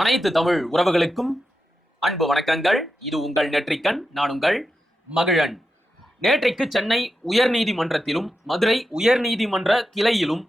அனைத்து தமிழ் உறவுகளுக்கும் அன்பு வணக்கங்கள். இது உங்கள் நெற்றிக்கண் நான் உங்கள் மகிழன். நேற்றைக்கு சென்னை உயர்நீதிமன்றத்திலும் மதுரை உயர்நீதிமன்ற கிளையிலும்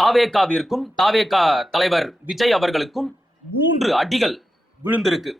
தாவேகாவிற்கும் தாவேகா தலைவர் விஜய் அவர்களுக்கும் மூன்று அடிகள் விழுந்திருக்கு.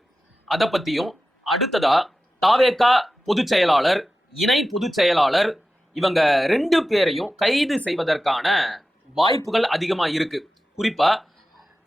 அதை பற்றியும் அடுத்ததா தாவேகா பொதுச் செயலாளர் இணை பொதுச் செயலாளர் இவங்க ரெண்டு பேரையும் கைது செய்வதற்கான வாய்ப்புகள் அதிகமாக இருக்கு. குறிப்பாக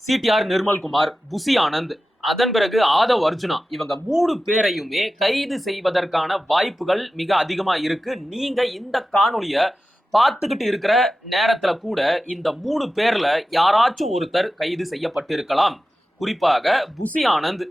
சிடிஆர் நிர்மல்குமார் புசி ஆனந்த் அதன் பிறகு ஆதவ் அர்ஜுனா இவங்க மூணு பேரையுமே கைது செய்வதற்கான வாய்ப்புகள் மிக அதிகமா இருக்கு. நீங்க இந்த காணொலிய பார்த்துக்கிட்டு இருக்கிற நேரத்துல கூட இந்த மூணு பேர்ல யாராச்சும் ஒருத்தர் கைது செய்யப்பட்டிருக்கலாம். குறிப்பாக புசி ஆனந்த்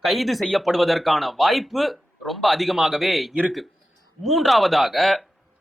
கைது செய்யப்படுவதற்கான வாய்ப்பு ரொம்ப அதிகமாகவே இருக்கு. மூன்றாவதாக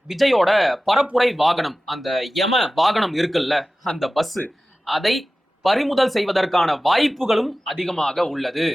விஜயோட பரப்புரை வாகனம் அந்த யம வாகனம் இருக்குல்ல அந்த பஸ் அதை பறிமுதல் செய்வதற்கான வாய்ப்புகளும் அதிகமாக உள்ளது.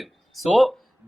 சோ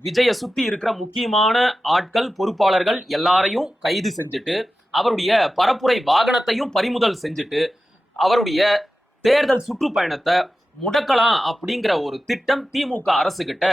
விஜய சுத்தி இருக்கிற முக்கியமான ஆட்கள் பொறுப்பாளர்கள் எல்லாரையும் கைது செஞ்சுட்டு அவருடைய பரப்புரை வாகனத்தையும் பறிமுதல் செஞ்சுட்டு அவருடைய தேர்தல் சுற்றுப்பயணத்தை முடக்கலாம் அப்படிங்கிற ஒரு திட்டம் திமுக அரசு கிட்ட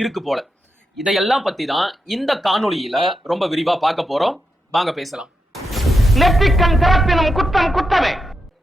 இருக்கு போல. இதையெல்லாம் பத்தி தான் இந்த காணொளியில ரொம்ப விரிவா பார்க்க போறோம். வாங்க பேசலாம். நெற்றிக்கண் திறப்பினும் குற்றம் குற்றமே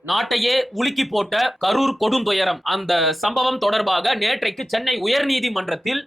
நாட்டையே உலுக்கி போட்ட கரூர் கொடுந்துயரம். அந்த சம்பவம் தொடர்பாக நேற்றைக்கு சென்னை உயர்நீதிமன்றத்தில்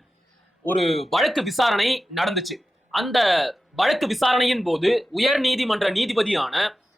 ஒரு வழக்கு விசாரணை நடந்துச்சு. அந்த வழக்கு விசாரணையின் போது உயர்நீதிமன்ற நீதிபதியான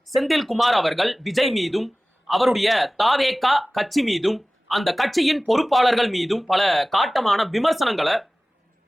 செந்தில்குமார் அவர்கள் விஜய் மீதும் அவருடைய தாவேகா கட்சி மீதும் அந்த கட்சியின் பொறுப்பாளர்கள் மீதும் பல காட்டமான விமர்சனங்களை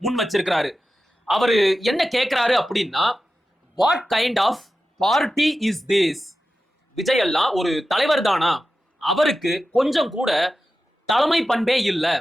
முன் வச்சிருக்கிறாரு. அவரு என்ன கேட்கிறாரு அப்படின்னா what kind of party is this Vijay எல்லாம் ஒரு தலைவர் தானா அவருக்கு கொஞ்சம் கூட தலைமை பண்பே இல்லை.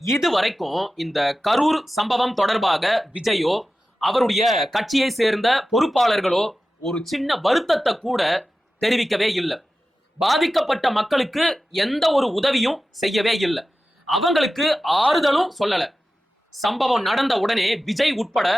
இது வரைக்கும் இந்த கரூர் சம்பவம் தொடர்பாக விஜயோ அவருடைய கட்சியை சேர்ந்த பொறுப்பாளர்களோ ஒரு சின்ன வருத்தத்தை கூட தெரிவிக்கவே இல்லை. பாதிக்கப்பட்ட மக்களுக்கு எந்த ஒரு உதவியும் செய்யவே இல்லை. அவங்களுக்கு ஆறுதலும் சொல்லல. சம்பவம் நடந்த உடனே விஜய் உட்பட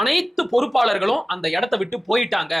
அனைத்து பொறுப்பாளர்களும் அந்த இடத்தை விட்டு போயிட்டாங்க.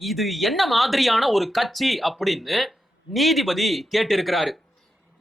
இது என்ன மாதிரியான ஒரு கட்சி அப்படின்னு நீதிபதி கேட்டிருக்கிறாரு.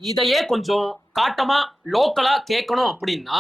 இதையே கொஞ்சம் காட்டமா லோக்கலா கேட்கணும் அப்படின்னா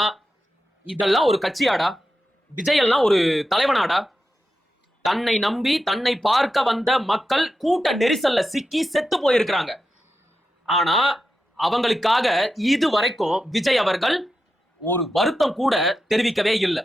இதெல்லாம் ஒரு கட்சியாடா? விஜய் எல்லாம் ஒரு தலைவனாடா? தன்னை நம்பி தன்னை பார்க்க வந்த மக்கள் கூட்ட நெரிசல்ல சிக்கி செத்து போயிருக்கிறாங்க. ஆனா அவங்களுக்காக இது வரைக்கும் விஜய் அவர்கள் ஒரு வருத்தம் கூட தெரிவிக்கவே இல்லை.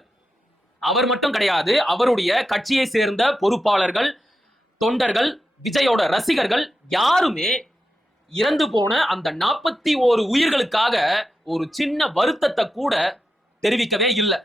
அவர் மட்டும் கிடையாது அவருடைய கட்சியை சேர்ந்த பொறுப்பாளர்கள் தொண்டர்கள் விஜயோட ரசிகர்கள் யாருமே இறந்து போன அந்த நாற்பத்தி ஓரு உயிர்களுக்காக ஒரு சின்ன வருத்தத்தை கூட தெரிவிக்கவே இல்லை.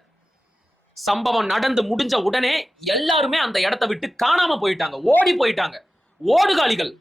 சம்பவம் நடந்து முடிஞ்ச உடனே எல்லாருமே அந்த இடத்த விட்டு காணாம போயிட்டாங்க ஓடி போயிட்டாங்க. ஓடுகாலிகள்.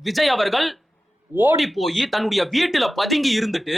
விஜய் அவர்கள் ஓடி போய் தன்னுடைய வீட்டுல பதுங்கி இருந்துட்டு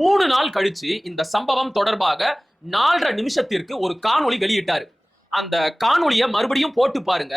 மூணு நாள் கழிச்சு இந்த சம்பவம் தொடர்பாக நாலரை நிமிஷத்திற்கு ஒரு காணொளி வெளியிட்டாரு. அந்த காணொளியை மறுபடியும் போட்டு பாருங்க.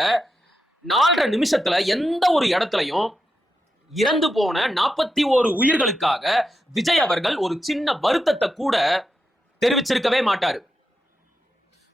நாலரை நிமிஷத்துல எந்த ஒரு இடத்துலையும் இறந்து போன நாற்பத்தி ஓரு உயிர்களுக்காக விஜய் அவர்கள் ஒரு சின்ன வருத்தத்தை கூட தெரிவிச்சிருக்கவே மாட்டாரு.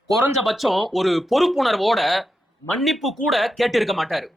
குறைஞ்சபட்சம் ஒரு பொறுப்புணர்வோட மன்னிப்பு கூட கேட்டிருக்க மாட்டாரு.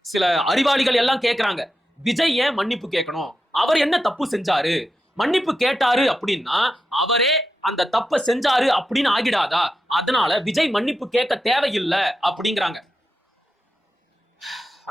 சில அறிவாளிகள் எல்லாம் கேட்கிறாங்க விஜய் ஏன் மன்னிப்பு கேட்கணும் அவர் என்ன தப்பு செஞ்சாரு? மன்னிப்பு கேட்டாரு அப்படின்னா அவரே அந்த தப்பை செஞ்சாரு அப்படின்னு ஆகிடாதா? அதனால விஜய் மன்னிப்பு கேட்க தேவையில்லை அப்படிங்கிறாங்க.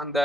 அந்த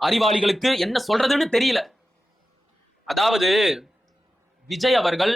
அறிவாளிகளுக்கு என்ன சொல்றதுன்னு தெரியல. அதாவது விஜய் அவர்கள்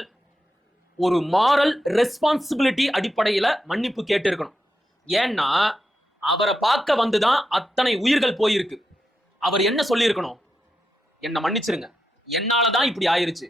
ஒரு மாரல் ரெஸ்பான்சிபிலிட்டி அடிப்படையில் மன்னிப்பு கேட்டிருக்கணும். ஏன்னா அவரை பார்க்க வந்துதான் அத்தனை உயிர்கள் போயிருக்கு. அவர் என்ன சொல்லியிருக்கணும்? என்னை மன்னிச்சிருங்க. என்னால தான் இப்படி ஆயிருச்சு.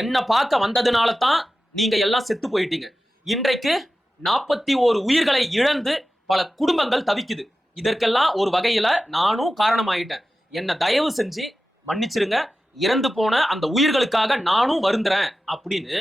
என்னை பார்க்க வந்ததுனால தான் நீங்க எல்லாம் செத்து போயிட்டீங்க. இன்றைக்கு நாற்பத்தி ஓரு உயிர்களை இழந்து பல குடும்பங்கள் தவிக்குது. இதற்கெல்லாம் ஒரு வகையில நானும் காரணமாயிட்டேன். என்னை தயவு செஞ்சு மன்னிச்சிருங்க. இறந்து போன அந்த உயிர்களுக்காக நானும் வருந்துறேன் அப்படின்னு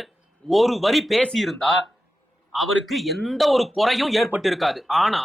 ஒரு வரி பேசியிருந்தா அவருக்கு எந்த ஒரு குறையும் ஏற்பட்டு இருக்காது ஆனா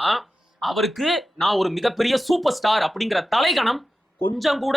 அவருக்கு நான் ஒரு மிகப்பெரிய சூப்பர் ஸ்டார் அப்படிங்கிற தலைகணம் கொஞ்சம் கூட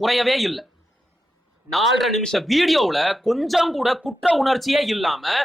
குறையவே இல்லை. நாலரை நிமிஷம் வீடியோவில் கொஞ்சம் கூட குற்ற உணர்ச்சியே இல்லாமல்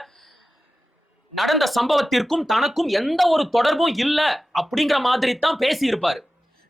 நடந்த சம்பவத்திற்கும் தனக்கும் எந்த ஒரு தொடர்பும் இல்லை அப்படிங்கிற மாதிரி தான் பேசியிருப்பார்.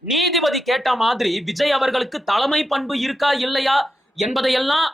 நீதிபதி கேட்ட மாதிரி விஜய் அவர்களுக்கு தலைமை பண்பு இருக்கா இல்லையா என்பதையெல்லாம்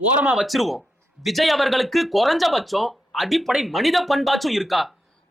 ஓரமா வச்சிருவோம். விஜய் அவர்களுக்கு குறைஞ்சபட்சம் அடிப்படை மனித பண்பாச்சும் இருக்கா?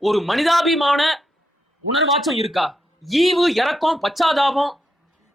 ஒரு மனிதாபிமான உணர்வாச்சும் இருக்கா? ஈவு இறக்கம் பச்சாதாபம்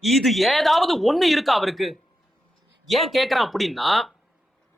இது ஏதாவது ஒண்ணு இருக்கா அவருக்கு? ஏன் கேக்குறேன் அப்படின்னா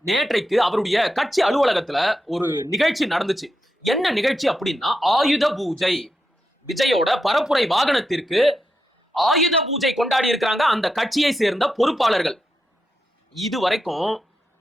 நேற்றைக்கு அவருடைய கட்சி அலுவலகத்துல ஒரு நிகழ்ச்சி நடந்துச்சு. என்ன நிகழ்ச்சி அப்படின்னா ஆயுத பூஜை. விஜயோட பரப்புரை வாகனத்திற்கு ஆயுத பூஜை கொண்டாடி இருக்கிறாங்க அந்த கட்சியை சேர்ந்த பொறுப்பாளர்கள். இது வரைக்கும்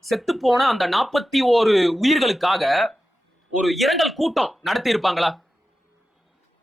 செத்து போன அந்த நாற்பத்தி ஓரு உயிர்களுக்காக ஒரு இரங்கல் கூட்டம் நடத்தி இருப்பாங்களா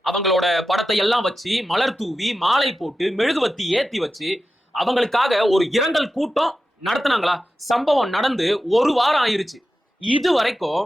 அவங்களோட படத்தை எல்லாம் வச்சு மலர் தூவி மாலை போட்டு மெழுகுவத்தி ஏத்தி வச்சு அவங்களுக்காக ஒரு இரங்கல் கூட்டம் நடத்துனாங்களா? சம்பவம் நடந்து ஒரு வாரம் ஆயிருச்சு. இது வரைக்கும்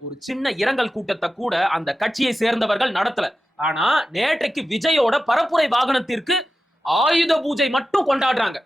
ஒரு சின்ன இரங்கல் கூட்டத்தை கூட அந்த கட்சியை சேர்ந்தவர்கள் நடத்தல. ஆனா நேற்றைக்கு விஜயோட பரப்புரை வாகனத்திற்கு ஆயுத பூஜை மட்டும் கொண்டாடுறாங்க.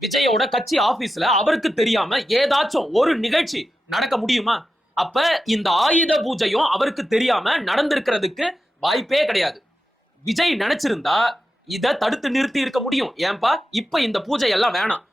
விஜயோட கட்சி ஆபீஸ்ல அவருக்கு தெரியாம ஏதாச்சும் ஒரு நிகழ்ச்சி நடக்க முடியுமா? அப்ப இந்த ஆயுத பூஜையும் அவருக்கு தெரியாம நடந்திருக்கிறதுக்கு வாய்ப்பே கிடையாது. விஜய் நினைச்சிருந்தா இத தடுத்து நிறுத்தி இருக்க முடியும். ஏன்பா? இப்ப இந்த பூஜை எல்லாம் வேணாம்.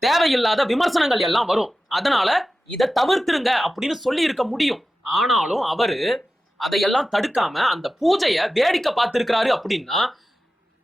தேவையில்லாத விமர்சனங்கள் எல்லாம் வரும். அதனால இதை தவிர்த்துருங்க அப்படின்னு சொல்லி இருக்க முடியும். ஆனாலும் அவரு அதையெல்லாம் தடுக்காம அந்த பூஜையை வேடிக்கை பார்த்திருக்கிறாரு அப்படின்னா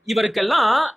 இவருக்கெல்லாம்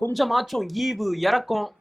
கொஞ்சமாச்சும் ஈவு இறக்கம்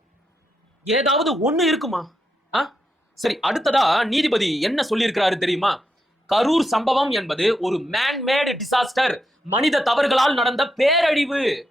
ஏதாவது ஒண்ணு இருக்குமா? ஆ? சரி அடுத்ததா நீதிபதி என்ன சொல்லியிருக்கிறாரு தெரியுமா? கரூர் சம்பவம் என்பது ஒரு மேன்மேடு டிசாஸ்டர் மனித தவறுகளால் நடந்த பேரழிவு.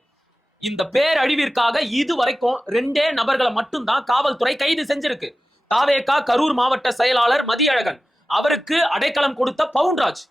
இந்த பேரழிவிற்காக இது வரைக்கும் ரெண்டே நபர்களை மட்டும்தான் காவல்துறை கைது செஞ்சிருக்கு. தாவேகா கரூர் மாவட்ட செயலாளர் மதியழகன். அவருக்கு அடைக்கலம் கொடுத்த பவுன்ராஜ்.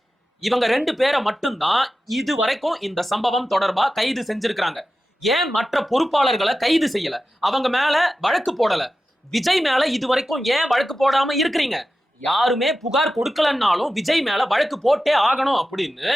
இவங்க ரெண்டு பேரை மட்டும்தான் இது வரைக்கும் இந்த சம்பவம் தொடர்பா கைது செஞ்சிருக்கிறாங்க. ஏன் மற்ற பொறுப்பாளர்களை கைது செய்யல? அவங்க மேல வழக்கு போடல. விஜய் மேல இது வரைக்கும் ஏன் வழக்கு போடாம இருக்கிறீங்க? யாருமே புகார் கொடுக்கலன்னாலும் விஜய் மேல வழக்கு போட்டே ஆகணும் அப்படின்னு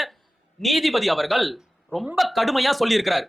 நீதிபதி அவர்கள் ரொம்ப கடுமையா சொல்லியிருக்கிறாரு.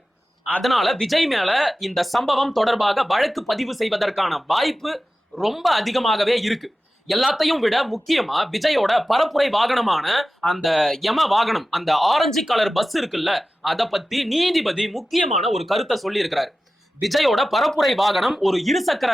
அதனால விஜய் மேல இந்த சம்பவம் தொடர்பாக வழக்கு பதிவு செய்வதற்கான வாய்ப்பு ரொம்ப அதிகமாகவே இருக்கு. எல்லாத்தையும் விட முக்கியமா விஜயோட பரப்புரை வாகனமான அந்த யம வாகனம் அந்த ஆரஞ்சு கலர் பஸ் இருக்குல்ல அதை பத்தி நீதிபதி முக்கியமான ஒரு கருத்தை சொல்லி இருக்கிறாரு விஜயோட பரப்புரை வாகனம் ஒரு இருசக்கர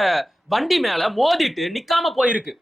வண்டி மேல மோதிட்டு நிக்காம போயிருக்கு.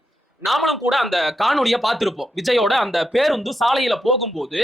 நாமளும் கூட அந்த காணொலியை பார்த்திருப்போம். விஜயோட அந்த பேருந்து சாலையில போகும்போது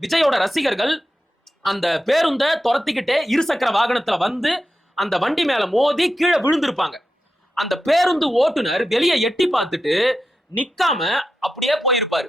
விஜயோட ரசிகர்கள் அந்த பேருந்தை துரத்திக்கிட்டே இருசக்கர வாகனத்துல வந்து அந்த வண்டி மேல மோதி கீழே விழுந்திருப்பாங்க. அந்த பேருந்து ஓட்டுநர் வெளியே எட்டி பார்த்துட்டு நிக்காம அப்படியே போயிருப்பாரு.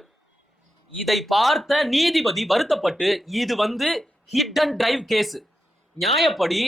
இதை பார்த்த நீதிபதி வருத்தப்பட்டு இது வந்து ஹிட் அண்ட் டிரைவ் கேஸ் நியாயப்படி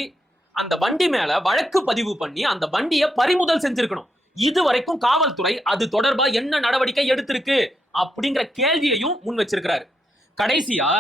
அந்த வண்டி மேல வழக்கு பதிவு பண்ணி அந்த வண்டியை பறிமுதல் செஞ்சிருக்கணும். இது வரைக்கும் காவல்துறை அது தொடர்பா என்ன நடவடிக்கை எடுத்திருக்கு? அப்படிங்கிற கேள்வியையும் முன் வச்சிருக்கிறாரு. கடைசியா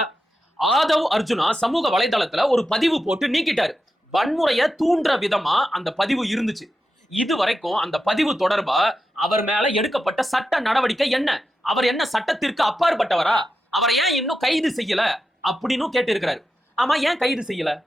ஆதவ் அர்ஜுனா சமூக வலைதளத்துல ஒரு பதிவு போட்டு நீக்கிட்டாரு. வன்முறையை தூண்டுற விதமா அந்த பதிவு இருந்துச்சு. இது வரைக்கும் அந்த பதிவு தொடர்பா அவர் மேல எடுக்கப்பட்ட சட்ட நடவடிக்கை என்ன? அவர் என்ன சட்டத்திற்கு அப்பாற்பட்டவரா? அவரை ஏன் இன்னும் கைது செய்யல? அப்படின்னு கேட்டிருக்கிறாரு. ஆமா ஏன் கைது செய்யல?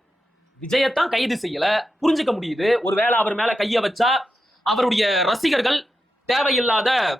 விஜயத்தான் கைது செய்யல. புரிஞ்சுக்க முடியுது. ஒருவேளை அவர் மேல கைய வச்சா அவருடைய ரசிகர்கள் தேவையில்லாத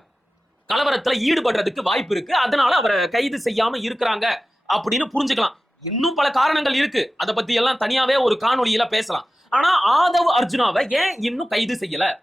கலவரத்துல ஈடுபடுறதுக்கு வாய்ப்பு இருக்கு. அதனால அவரை கைது செய்யாம இருக்கிறாங்க. அப்படின்னு புரிஞ்சுக்கலாம். இன்னும் பல காரணங்கள் இருக்கு. அதை பத்தி எல்லாம் தனியாவே ஒரு காணொலியில பேசலாம். ஆனா ஆதவ் அர்ஜுனாவை ஏன் இன்னும் கைது செய்யல?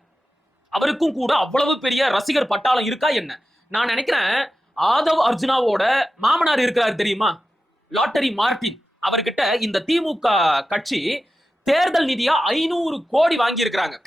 அவருக்கும் கூட அவ்வளவு பெரிய ரசிகர் பட்டாளம் இருக்கா என்ன? நான் நினைக்கிறேன் ஆதவ் அர்ஜுனாவோட மாமனார் இருக்கிறாரு தெரியுமா? லாட்டரி மார்டின் அவர்கிட்ட இந்த திமுக கட்சி தேர்தல் நிதியா ஐநூறு கோடி வாங்கி இருக்கிறாங்க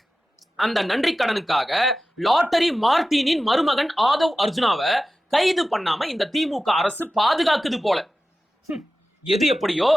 அந்த நன்றி கடனுக்காக லாட்டரி மார்டினின் மருமகன் ஆதவ் அர்ஜுனாவை கைது பண்ணாம இந்த திமுக அரசு பாதுகாக்குது போல. எது எப்படியோ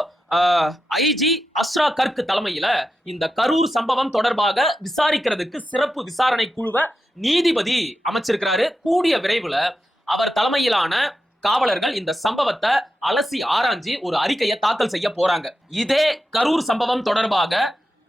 ஐஜி அஸ்ரா கர்க் தலைமையில இந்த கரூர் சம்பவம் தொடர்பாக விசாரிக்கிறதுக்கு சிறப்பு விசாரணை குழுவை நீதிபதி அமைச்சிருக்கிறாரு. கூடிய விரைவில் அவர் தலைமையிலான காவலர்கள் இந்த சம்பவத்தை அலசி ஆராய்ஞ்சி ஒரு அறிக்கையை தாக்கல் செய்ய போறாங்க. இதே கரூர் சம்பவம் தொடர்பாக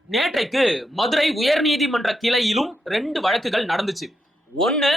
நேற்றைக்கு மதுரை உயர்நீதிமன்ற கிளையிலும் ரெண்டு வழக்குகள் நடந்துச்சு. ஒன்னு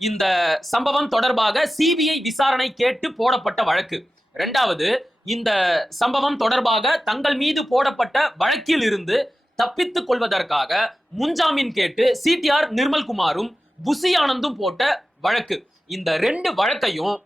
இந்த சம்பவம் தொடர்பாக சிபிஐ விசாரணை கேட்டு போடப்பட்ட வழக்கு. ரெண்டாவது இந்த சம்பவம் தொடர்பாக தங்கள் மீது போடப்பட்ட வழக்கில் இருந்து தப்பித்துக் கொள்வதற்காக முன்ஜாமீன் கேட்டு சிடிஆர் நிர்மல்குமாரும் புசி ஆனந்தும் போட்ட வழக்கு. இந்த ரெண்டு வழக்கையும்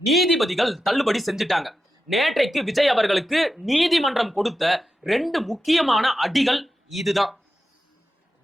நீதிபதிகள் தள்ளுபடி செஞ்சுட்டாங்க. நேற்றைக்கு விஜய் அவர்களுக்கு நீதிமன்றம் கொடுத்த ரெண்டு முக்கியமான அடிகள் இதுதான்.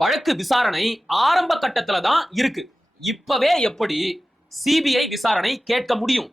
வழக்கு விசாரணை ஆரம்ப கட்டத்துல தான் இருக்கு. இப்பவே எப்படி சிபிஐ விசாரணை கேட்க முடியும்?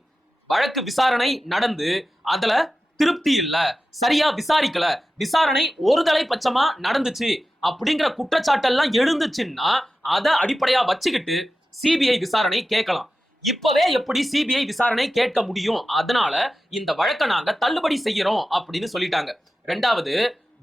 வழக்கு விசாரணை நடந்து அதுல திருப்தி இல்ல சரியா விசாரிக்கல விசாரணை ஒருதலை பட்சமா நடந்துச்சு அப்படிங்கிற குற்றச்சாட்டெல்லாம் எழுந்துச்சுன்னா அதை அடிப்படையா வச்சுக்கிட்டு சிபிஐ விசாரணை கேட்கலாம். இப்பவே எப்படி சிபிஐ விசாரணை கேட்க முடியும்? அதனால இந்த வழக்கை நாங்க தள்ளுபடி செய்யறோம் அப்படின்னு சொல்லிட்டாங்க. ரெண்டாவது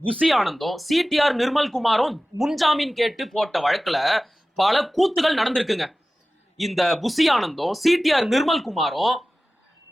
குசி ஆனந்தும் சிடிஆர் நிர்மல் குமாரும் முன்ஜாமீன் கேட்டு போட்ட வழக்குல பல கூத்துகள் நடந்திருக்குங்க. இந்த புசி ஆனந்தும் சிடிஆர் நிர்மல் குமாரும்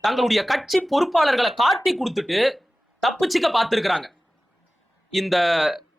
தங்களுடைய கட்சி பொறுப்பாளர்களை காட்டி கொடுத்துட்டு தப்பிச்சிக்க பார்த்துருக்குறாங்க. இந்த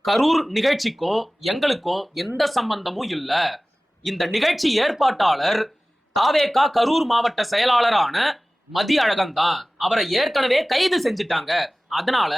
கரூர் நிகழ்ச்சிக்கும் எங்களுக்கும் எந்த சம்பந்தமும் இல்லை. இந்த நிகழ்ச்சி ஏற்பாட்டாளர் தாவேக்கா கரூர் மாவட்ட செயலாளரான மதி அழகன் தான். அவரை ஏற்கனவே கைது செஞ்சுட்டாங்க. அதனால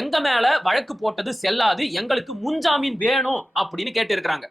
எங்க மேல வழக்கு போட்டது செல்லாது எங்களுக்கு முன்ஜாமீன் வேணும் அப்படின்னு கேட்டிருக்கிறாங்க.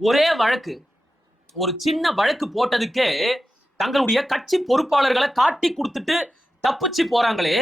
ஒரே வழக்கு ஒரு சின்ன வழக்கு போட்டதுக்கே தங்களுடைய கட்சி பொறுப்பாளர்களை காட்டி கொடுத்துட்டு தப்பிச்சு போறாங்களே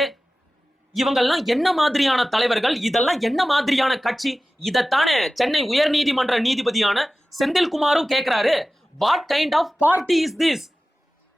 இவங்கெல்லாம் என்ன மாதிரியான தலைவர்கள்? இதெல்லாம் என்ன மாதிரியான கட்சி? இதைத்தானே சென்னை உயர் நீதிமன்ற நீதிபதியான செந்தில்குமாரும் கேட்கிறாரு what kind of party is this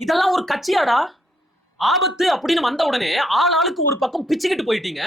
இதெல்லாம் ஒரு கட்சியாடா? ஆபத்து அப்படின்னு வந்த உடனே ஆள் ஆளுக்கு ஒரு பக்கம் பிச்சுக்கிட்டு போயிட்டீங்க.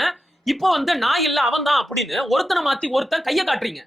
இப்போ வந்து நான் இல்லை அவன் தான் அப்படின்னு ஒருத்தனை மாத்தி ஒருத்தன் கையை காட்டுறீங்க.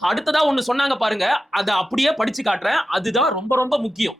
அடுத்ததா ஒன்று சொன்னாங்க பாருங்க அதை அப்படியே படிச்சு காட்டுறேன். அதுதான் ரொம்ப ரொம்ப முக்கியம்.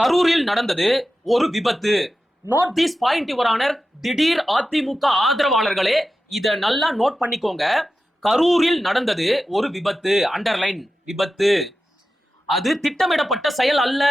கரூரில் நடந்தது ஒரு விபத்து. Note this point your honour திடீர் அதிமுக ஆதரவாளர்களே இதை நல்லா நோட் பண்ணிக்கோங்க. கரூரில் நடந்தது ஒரு விபத்து. அண்டர்லைன் விபத்து. அது திட்டமிடப்பட்ட செயல் அல்ல.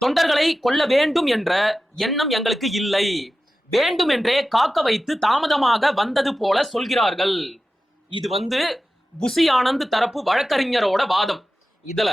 தொண்டர்களை கொல்ல வேண்டும் என்ற எண்ணம் எங்களுக்கு இல்லை. வேண்டும் என்றே காக்க வைத்து தாமதமாக வந்தது போல சொல்கிறார்கள். இது வந்து புசி ஆனந்த் தரப்பு வழக்கறிஞரோட வாதம். இதுல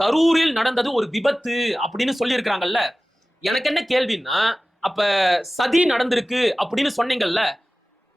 கரூரில் நடந்தது ஒரு விபத்து அப்படின்னு சொல்லியிருக்கிறாங்கல்ல. எனக்கு என்ன கேள்வின்னா அப்ப சதி நடந்திருக்கு அப்படின்னு சொன்னீங்கல்ல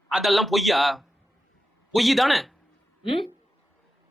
அதெல்லாம் பொய்யா? பொய் தானே? ம்?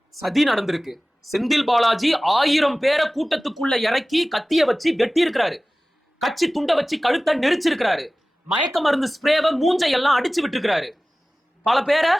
சதி நடந்திருக்கு. செந்தில் பாலாஜி ஆயிரம் பேரை கூட்டத்துக்குள்ள இறக்கி கத்திய வச்சு வெட்டி இருக்கிறாரு கச்சி துண்டை வச்சு கழுத்தை நெரிச்சிருக்கிறாரு. மயக்க மருந்து ஸ்ப்ரேவை மூஞ்சை எல்லாம் அடிச்சு விட்டுருக்கிறாரு. பல பேரை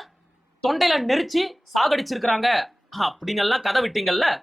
தொண்டையில நெரிச்சு சாகடிச்சிருக்கிறாங்க. அப்படின்னு எல்லாம் கதை விட்டீங்கல்ல?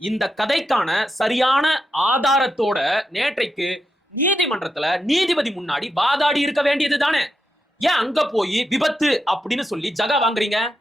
இந்த கதைக்கான சரியான ஆதாரத்தோட நேற்றைக்கு நீதிமன்றத்துல நீதிபதி முன்னாடி வாதாடி இருக்க வேண்டியது தானே? ஏன் அங்க போய் விபத்து அப்படின்னு சொல்லி ஜகா வாங்குறீங்க?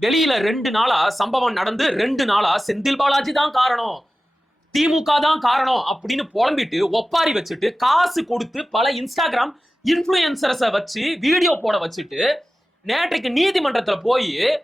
வெளியில ரெண்டு நாளா சம்பவம் நடந்து ரெண்டு நாளா செந்தில் பாலாஜி தான் காரணம். திமுக தான் காரணம் அப்படின்னு புலம்பிட்டு ஒப்பாரி வச்சுட்டு காசு கொடுத்து பல இன்ஸ்டாகிராம் இன்ஃபுளுசர்ஸை வச்சு வீடியோ போட வச்சுட்டு நேற்றைக்கு நீதிமன்றத்துல போய்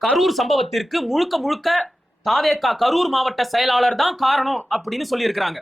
கரூர் சம்பவத்திற்கு முழுக்க முழுக்க தாவேக்கா கரூர் மாவட்ட செயலாளர் தான் காரணம் அப்படின்னு சொல்லியிருக்கிறாங்க.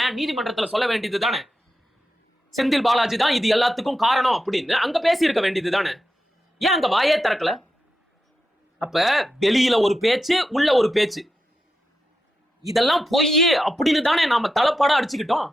ஏன் நீதிமன்றத்தில் சொல்ல வேண்டியது தானே செந்தில் பாலாஜி தான் இது எல்லாத்துக்கும் காரணம் அப்படின்னு அங்க பேசியிருக்க வேண்டியது தானே ஏன் அங்க வாயே திறக்கல? அப்ப வெளியில ஒரு பேச்சு உள்ள ஒரு பேச்சு. இதெல்லாம் பொய் அப்படின்னு தானே நாம தலைப்பாடா அடிச்சுக்கிட்டோம்.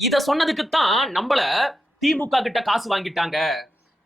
இத சொன்னதுக்கு தான் நம்மள திமுக கிட்ட காசு வாங்கிட்டாங்க.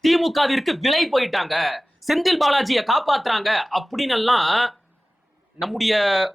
திமுகவிற்கு விலை போயிட்டாங்க. செந்தில் பாலாஜியை காப்பாத்துறாங்க அப்படின்னு எல்லாம் நம்முடைய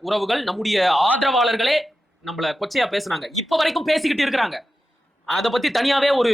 உறவுகள் நம்முடைய ஆதரவாளர்களே நம்மள கொச்சையா பேசுனாங்க. இப்ப வரைக்கும் பேசிக்கிட்டு இருக்கிறாங்க. அதை பத்தி தனியாவே ஒரு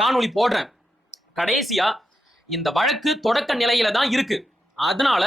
காணொளி போடுறேன். கடைசியா இந்த வழக்கு தொடக்க நிலையில தான் இருக்கு. அதனால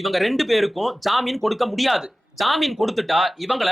இவங்க ரெண்டு பேருக்கும் ஜாமீன் கொடுக்க முடியாது. ஜாமீன் கொடுத்துட்டா இவங்கள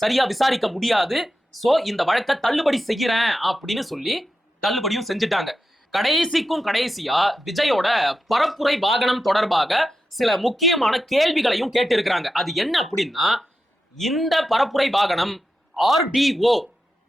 சரியா விசாரிக்க முடியாது. சோ இந்த வழக்கை தள்ளுபடி செய்கிறேன் அப்படின்னு சொல்லி தள்ளுபடியும் செஞ்சுட்டாங்க. கடைசிக்கும் கடைசியா விஜயோட பரப்புரை வாகனம் தொடர்பாக சில முக்கியமான கேள்விகளையும் கேட்டிருக்கிறாங்க. அது என்ன அப்படின்னா இந்த பரப்புரை வாகனம் ஆர்டிஓ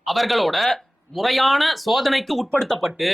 அவர்களோட முறையான சோதனைக்கு உட்படுத்தப்பட்டு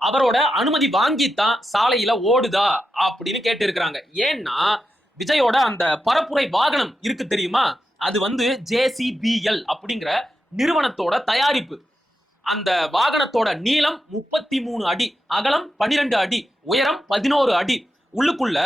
அவரோட அனுமதி வாங்கித்தான் சாலையில ஓடுதா அப்படின்னு கேட்டிருக்கிறாங்க. ஏன்னா விஜயோட அந்த பரப்புரை வாகனம் இருக்கு தெரியுமா? அது வந்து ஜேசிபிஎல் அப்படிங்கிற நிறுவனத்தோட தயாரிப்பு. அந்த வாகனத்தோட நீளம் முப்பத்தி மூணு அடி அகலம் பன்னிரெண்டு அடி உயரம் பதினோரு அடி. உள்ளுக்குள்ள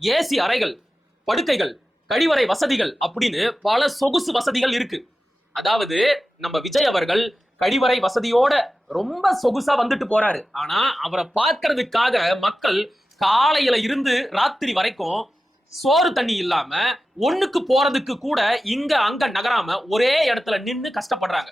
ஏசி அறைகள் படுக்கைகள் கழிவறை வசதிகள் அப்படின்னு பல சொகுசு வசதிகள் இருக்கு. அதாவது நம்ம விஜய் அவர்கள் கழிவறை வசதியோட ரொம்ப சொகுசா வந்துட்டு போறாரு. ஆனா அவரை பார்க்கறதுக்காக மக்கள் காலையில இருந்து ராத்திரி வரைக்கும் சோறு தண்ணி இல்லாம ஒண்ணுக்கு போறதுக்கு கூட இங்க அங்க நகராம ஒரே இடத்துல நின்று கஷ்டப்படுறாங்க.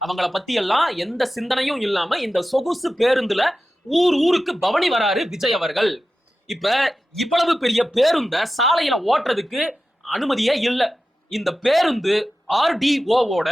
அவங்கள பத்தி எல்லாம் எந்த சிந்தனையும் இல்லாம இந்த சொகுசு பேருந்துல ஊர் ஊருக்கு பவனி வராரு விஜய் அவர்கள். இப்ப இவ்வளவு பெரிய பேருந்த சாலையில ஓட்டுறதுக்கு அனுமதியே இல்லை. இந்த பேருந்து ஆர்டிஓவோட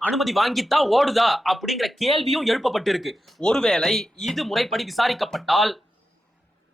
அனுமதி வாங்கித்தான் ஓடுதா அப்படிங்கிற கேள்வியும் எழுப்பப்பட்டிருக்கு. ஒருவேளை இது முறைப்படி விசாரிக்கப்பட்டால்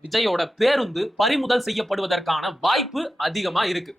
விஜயோட பேருந்து பறிமுதல் செய்யப்படுவதற்கான வாய்ப்பு அதிகமா இருக்கு.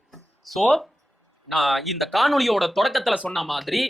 சோ நான் இந்த காணொலியோட தொடக்கத்துல சொன்ன மாதிரி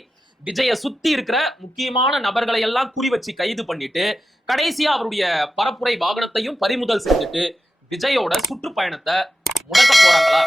விஜய சுத்தி இருக்கிற முக்கியமான நபர்களை எல்லாம் குறி வச்சு கைது பண்ணிட்டு கடைசியா அவருடைய பரப்புரை வாகனத்தையும் பறிமுதல் செஞ்சுட்டு விஜயோட சுற்றுப்பயணத்தை முடக்க போறாங்களா?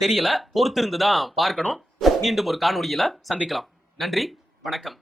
தெரியல. பொறுத்திருந்து தான் பார்க்கணும். மீண்டும் ஒரு காணொலியில சந்திக்கலாம். நன்றி. வணக்கம்.